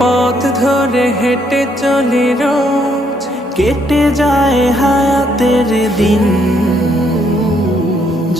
পথ ধরে হেঁটে চলি রোজ, কেটে যায় হায়াতের দিন।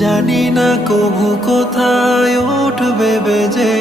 জানি না কবু কোথায় উঠবে বেজে,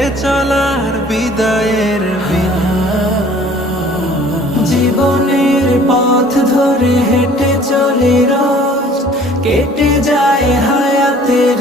এ চলার বিদায়ের বিন জীবনের পথ ধরে হেঁটে চলে রোজ, কেটে যায় হায়াতের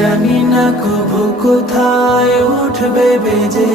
জানি না কবু কোথায় উঠবে বেজে।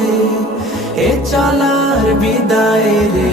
এ চলার বিদায় রে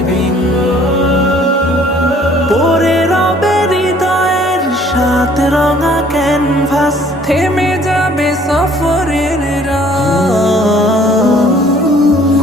পরে রবে হৃদয়ের সাত রঙা ক্যানভাস থেমে যাবে সফরের রা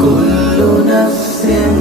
কুল্লু নফসিন